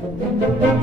Thank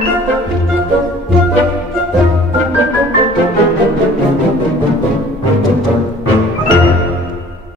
Música